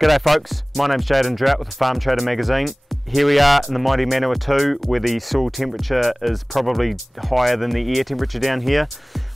G'day folks, my name's Jaden Drought with the Farm Trader magazine. Here we are in the mighty Manawatu where the soil temperature is probably higher than the air temperature down here.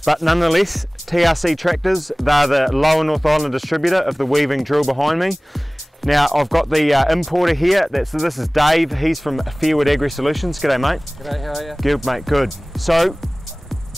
But nonetheless, TRC Tractors, they're the Lower North Island distributor of the weaving drill behind me. Now I've got the uh, importer here, That's, this is Dave, he's from Fairwood Agri Solutions. G'day mate. G'day, how are you? Good mate, good. So,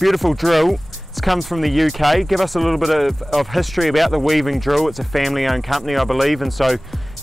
beautiful drill, it's come from the UK. Give us a little bit of, of history about the Weaving Drill. It's a family owned company, I believe, and so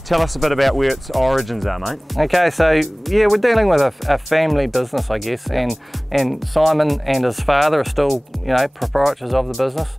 tell us a bit about where its origins are, mate. Okay, so yeah, we're dealing with a, a, family business, I guess, and and Simon and his father are still, you know, proprietors of the business,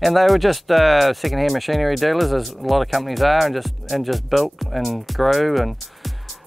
and they were just uh, second-hand machinery dealers, as a lot of companies are, and just and just built and grew and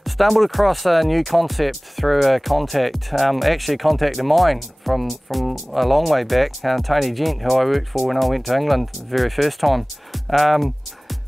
stumbled across a new concept through a contact, um, actually a contact of mine from, from a long way back, uh, Tony Gent, who I worked for when I went to England the very first time. Um,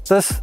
this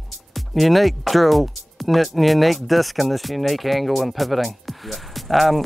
unique drill, unique disc and this unique angle and pivoting. Yeah. Um,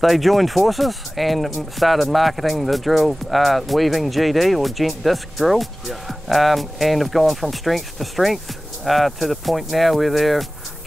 they joined forces and started marketing the drill uh, weaving GD or gent disc drill yeah. um, and have gone from strength to strength uh, to the point now where they're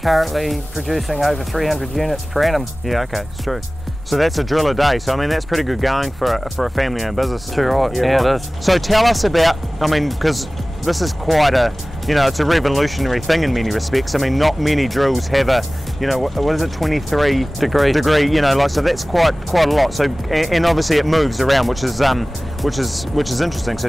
currently producing over 300 units per annum. Yeah, okay, it's true. So that's a drill a day. So I mean, that's pretty good going for a, for a family-owned business. Too right. Yeah, yeah right. it is. So tell us about. I mean, because this is quite a, you know, it's a revolutionary thing in many respects. I mean, not many drills have a, you know, what, what is it, 23 degree degree, you know, like so that's quite quite a lot. So and, and obviously it moves around, which is um, which is which is interesting. So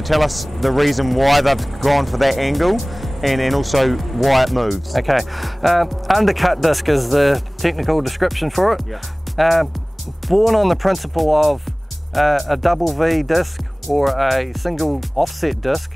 tell us the reason why they've gone for that angle and, and also why it moves. Okay, uh, undercut disc is the technical description for it. Yeah. Uh, born on the principle of uh, a double V disc or a single offset disc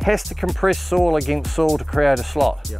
has to compress soil against soil to create a slot. Yeah.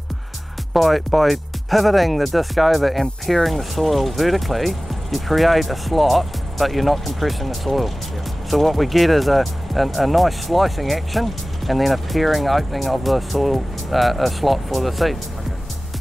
By, by pivoting the disc over and paring the soil vertically, you create a slot, but you're not compressing the soil. Yeah. So what we get is a, a, a nice slicing action and then a paring opening of the soil uh, a slot for the seed.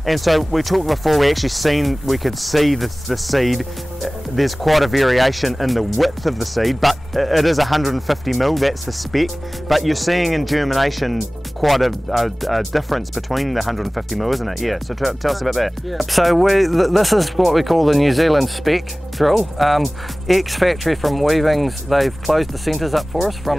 And so we talked before, we actually seen, we could see the, the seed. Uh, there's quite a variation in the width of the seed, but it is 150 mil, that's the spec. But you're seeing in germination quite a, a, a difference between the 150 mil, isn't it? Yeah, so tell us about that. Yeah. So we, this is what we call the New Zealand spec drill. Um, ex-factory from Weavings, they've closed the centres up for us from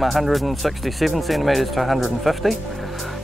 167 centimetres to 150.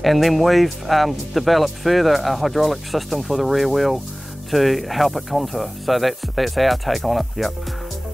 And then we've um, developed further a hydraulic system for the rear wheel to help it contour. So that's, that's our take on it. Yep.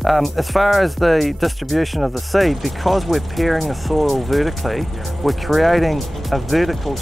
Um, as far as the distribution of the seed, because we're paring the soil vertically, we're creating a vertical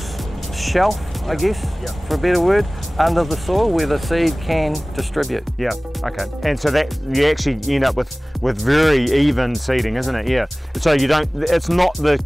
shelf, I guess, for a better word, under the soil where the seed can distribute. Yeah, okay. And so that you actually end up with, with very even seeding, isn't it? Yeah. So you don't, it's not the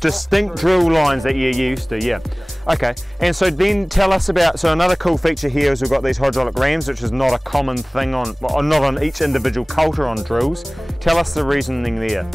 distinct drill lines that you're used to, yeah. Okay, and so then tell us about, so another cool feature here is we've got these hydraulic rams, which is not a common thing on, well, not on each individual coulter on drills. Tell us the reasoning there.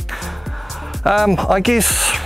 Um, I guess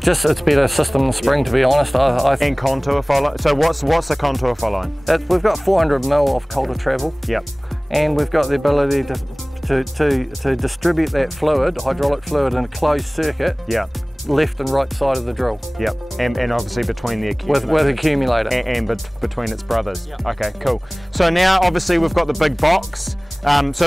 just it's better system spring to be honest. I, I and contour follow. So what's what's the contour following? It, we've got 400 mil of coulter travel. Yep. And we've got the ability to to, to, to distribute that fluid, hydraulic fluid in a closed circuit. Yeah left and right side of the drill. Yep, and, and obviously between the accumulator. With, with accumulator. And, and bet between its brothers. Yep. Okay, cool. So now obviously we've got the big box. Um, so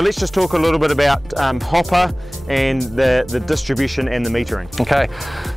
let's just talk a little bit about um, hopper and the, the distribution and the metering. Okay,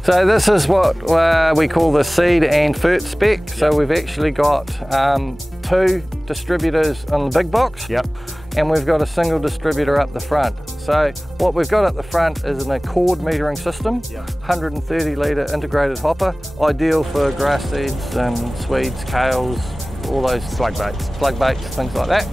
so this is what uh, we call the seed and fert spec. So we've actually got um, two distributors on the big box. Yep. And we've got a single distributor up the front. So what we've got at the front is an Accord metering system, yep. 130 litre integrated hopper, ideal for grass seeds and Swedes, kales, all those plug baits, slug baits, things like that.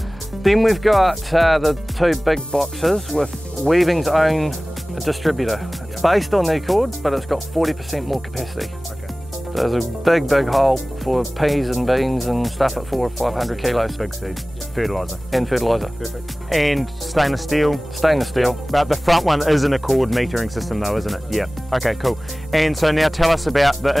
Then we've got uh, the two big boxes with Weaving's own distributor. It's yep. based on the Accord, but it's got 40% more capacity. Okay. So there's a big, big hole for peas and beans and stuff at four or 500 kilos. Big seed, fertiliser. And fertiliser. Perfect. And stainless steel? Stainless steel. But the front one is an Accord metering system though, isn't it? Yeah. Okay, cool. And so now tell us about the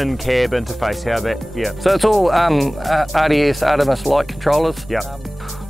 in-cab interface, how that, yeah. So it's all um, RDS Artemis light controllers. Yeah. Um,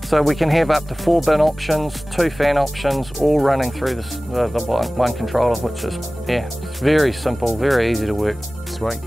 so we can have up to four bin options, two fan options, all running through this, the, the one controller, which is, yeah, it's very simple, very easy to work. Sweet.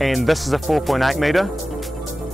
And this is a 4.8 metre?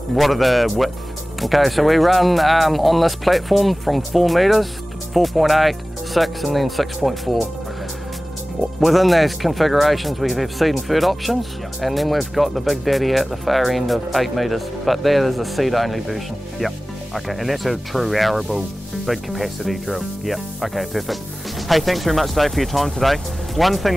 what are the width? Okay, so we run um, on this platform from 4 metres, 4.8, 6 and then 6.4. Within those configurations we have seed and FERT options and then we've got the Big Daddy at the far end of 8 metres but that is a seed only version. Yep, okay, and that's a true arable big capacity drill. Yeah, okay, perfect. Hey, thanks very much Dave for your time today. One thing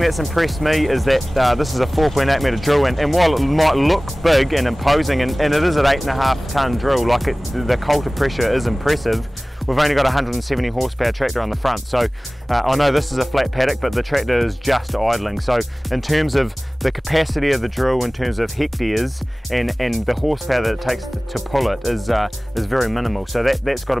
that's impressed me is that uh, this is a 4.8 metre drill and, and, while it might look big and imposing and, and it is an 8.5 tonne drill, like it, the coulter pressure is impressive, We've only got 170 horsepower tractor on the front. So uh, I know this is a flat paddock, but the tractor is just idling. So in terms of the capacity of the drill, in terms of hectares and, and the horsepower that it takes to pull it is, uh, is very minimal. So that, that's got to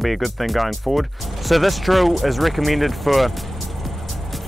be a good thing going forward. So this drill is recommended for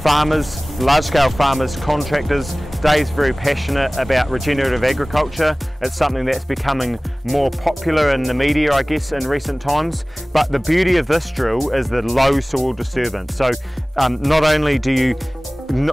farmers, large scale farmers, contractors. Dave's very passionate about regenerative agriculture. It's something that's becoming more popular in the media, I guess, in recent times. But the beauty of this drill is the low soil disturbance. So um, not only do you,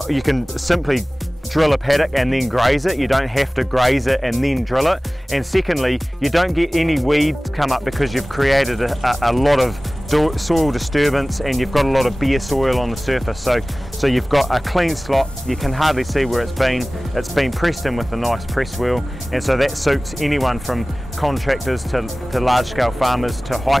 you can simply drill a paddock and then graze it. You don't have to graze it and then drill it. And secondly, you don't get any weeds come up because you've created a, a, a lot of soil disturbance and you've got a lot of bare soil on the surface. So, so you've got a clean slot, you can hardly see where it's been. It's been pressed in with a nice press wheel and so that suits anyone from contractors to, to large scale farmers to high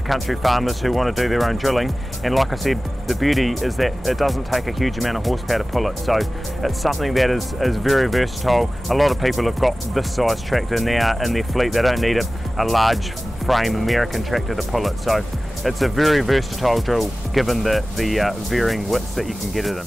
country farmers who want to do their own drilling. And like I said, the beauty is that it doesn't take a huge amount of horsepower to pull it. So it's something that is, is very versatile. A lot of people have got this size tractor now in their fleet. They don't need a, a large frame American tractor to pull it. So it's a very versatile drill given the, the uh, varying widths that you can get it in.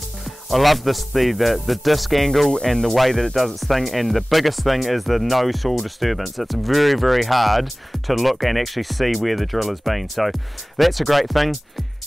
I love this the, the, the disc angle and the way that it does its thing and the biggest thing is the no soil disturbance. It's very very hard to look and actually see where the drill has been so that's a great thing.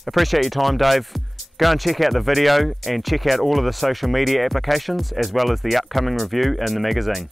Appreciate your time Dave. Go and check out the video and check out all of the social media applications as well as the upcoming review in the magazine.